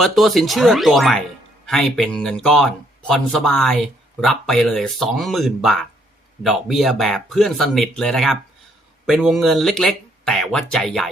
เปิดตัวสินเชื่อตัวใหม่ ให้เป็นเงินก้อน ผ่อนสบาย รับไปเลย 20,000 บาท ดอกเบี้ยแบบเพื่อนสนิทเลยนะครับ เป็นวงเงินเล็กๆ แต่ว่าใจใหญ่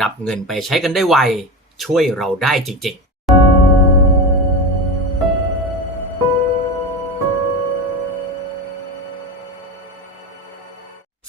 รับเงินไปใช้กันได้ไว ช่วยเราได้จริง ๆ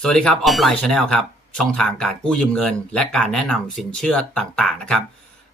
สวัสดีครับ ออฟไลน์ชาแนลครับ ช่องทางการกู้ยืมเงิน และการแนะนำสินเชื่อต่างๆนะครับ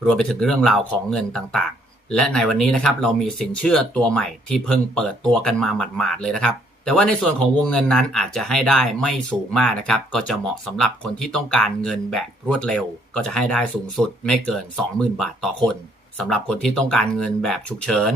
รวมไปถึงเรื่องราวของเงินต่างๆ และในวันนี้นะครับเรามีสินเชื่อตัวใหม่ที่เพิ่งเปิดตัวกันมาหมาดๆเลยนะครับ แต่ว่าในส่วนของวงเงินนั้นอาจจะให้ได้ไม่สูงมากนะครับ ก็จะเหมาะสำหรับคนที่ต้องการเงินแบบรวดเร็ว ก็จะให้ได้สูงสุดไม่เกิน 20,000 บาทต่อคนสำหรับคนที่ต้องการเงินแบบฉุกเฉิน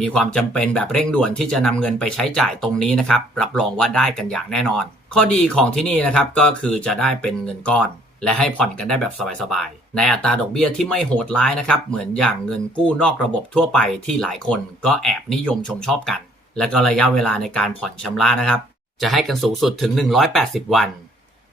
มีความจำเป็นแบบเร่งด่วนที่จะนำเงินไปใช้จ่ายตรงนี้นะครับ รับรองว่าได้กันอย่างแน่นอน ข้อดีของที่นี่นะครับก็คือจะได้เป็นเงินก้อน และให้ผ่อนกันได้แบบสบายๆ ในอัตราดอกเบี้ยที่ไม่โหดร้ายนะครับ เหมือนอย่างเงินกู้นอกระบบทั่วไปที่หลายคนก็แอบนิยมชมชอบกัน และก็ระยะเวลาในการผ่อนชำระนะครับ จะให้กันสูงสุดถึง 180 วัน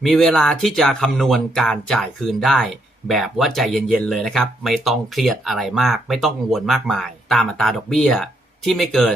มีเวลาที่จะคำนวณการจ่ายคืนได้ แบบว่าใจเย็นๆเลยนะครับ ไม่ต้องเครียดอะไรมาก ไม่ต้องกังวลมากมาย ตามอัตราดอกเบี้ยที่ไม่เกิน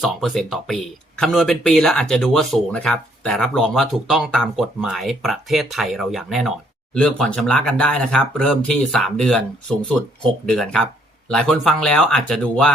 32%ต่อปี คำนวณเป็นปีแล้วอาจจะดูว่าสูงนะครับ แต่รับรองว่าถูกต้องตามกฎหมายประเทศไทยเราอย่างแน่นอน เลือกผ่อนชำระกันได้นะครับ เริ่มที่ 3 เดือนสูงสุด 6 เดือนครับ หลายคนฟังแล้วอาจจะดูว่า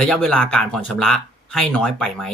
ระยะเวลาการผ่อนชำระให้น้อยไปไหม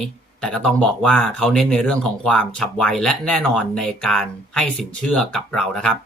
แต่ก็ต้องบอกว่าเขาเน้นในเรื่องของความฉับไวและแน่นอนในการให้สินเชื่อกับเรานะครับ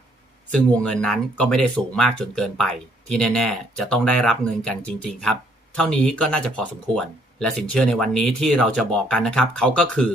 ซึ่งวงเงินนั้นก็ไม่ได้สูงมากจนเกินไป ที่แน่ ๆ จะต้องได้รับเงินกันจริง ๆ ครับ เท่านี้ก็น่าจะพอสมควร และสินเชื่อในวันนี้ที่เราจะบอกกันนะครับเขาก็คือ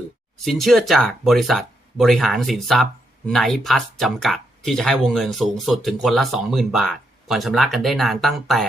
สินเชื่อจากบริษัท บริหารสินทรัพย์ไนพัสจำกัด ที่จะให้วงเงินสูงสุดถึงคนละ 20,000 บาท ผ่อนชำระกันได้นานตั้งแต่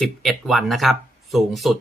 11 วันนะครับ สูงสุด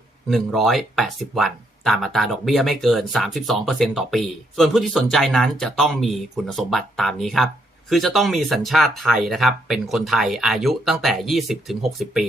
180 วัน ตามอัตราดอกเบี้ยไม่เกิน 32%ต่อปี ส่วนผู้ที่สนใจนั้นจะต้องมีคุณสมบัติตามนี้ครับ คือจะต้องมีสัญชาติไทยนะครับ เป็นคนไทยอายุตั้งแต่ 20-60 ปี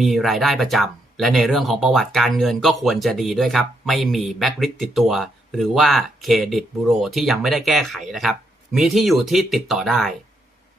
มีรายได้ประจำ และในเรื่องของประวัติการเงินก็ควรจะดีด้วยครับ ไม่มีแบ็กลิสติดตัว หรือว่าเครดิตบูโรที่ยังไม่ได้แก้ไขนะครับ มีที่อยู่ที่ติดต่อได้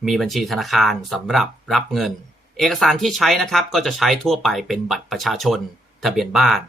มีบัญชีธนาคารสำหรับรับเงิน เอกสารที่ใช้นะครับก็จะใช้ทั่วไปเป็นบัตรประชาชน ทะเบียนบ้าน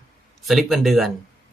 สลิปเงินเดือน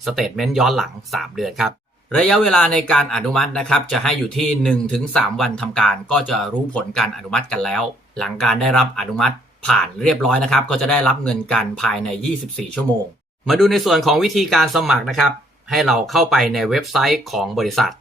สเตทเมนต์ย้อนหลัง 3 เดือนครับ ระยะเวลาในการอนุมัตินะครับจะให้อยู่ที่ 1-3 วันทำการ ก็จะรู้ผลการอนุมัติกันแล้ว หลังการได้รับอนุมัติผ่านเรียบร้อยนะครับ ก็จะได้รับเงินกันภายใน 24 ชั่วโมง มาดูในส่วนของวิธีการสมัครนะครับ ให้เราเข้าไปในเว็บไซต์ของบริษัท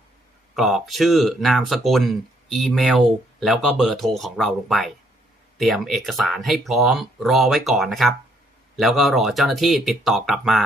กรอกชื่อนามสกุล อีเมล แล้วก็เบอร์โทรของเราลงไป เตรียมเอกสารให้พร้อมรอไว้ก่อนนะครับ แล้วก็รอเจ้าหน้าที่ติดต่อกลับมา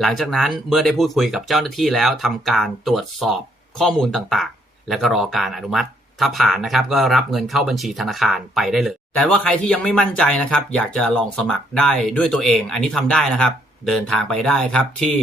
หลังจากนั้นเมื่อได้พูดคุยกับเจ้าหน้าที่แล้วทำการตรวจสอบข้อมูลต่างๆ แล้วก็รอการอนุมัติ ถ้าผ่านนะครับก็รับเงินเข้าบัญชีธนาคารไปได้เลย แต่ว่าใครที่ยังไม่มั่นใจนะครับ อยากจะลองสมัครได้ด้วยตัวเอง อันนี้ทำได้นะครับ เดินทางไปได้ครับที่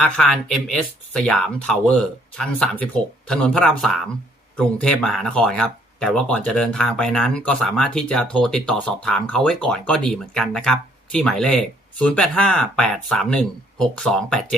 อาคาร MS สยามทาวเวอร์ ชั้น 36 ถนนพระราม 3 กรุงเทพมหานครครับ แต่ว่าก่อนจะเดินทางไปนั้น ก็สามารถที่จะโทรติดต่อสอบถามเขาไว้ก่อนก็ดีเหมือนกันนะครับ ที่หมายเลข 0858316287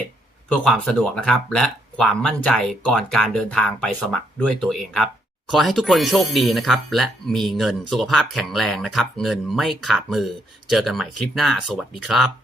เพื่อความสะดวกนะครับ และความมั่นใจก่อนการเดินทางไปสมัครด้วยตัวเองครับ ขอให้ทุกคนโชคดีนะครับ และมีเงินสุขภาพแข็งแรงนะครับ เงินไม่ขาดมือ เจอกันใหม่คลิปหน้า สวัสดีครับ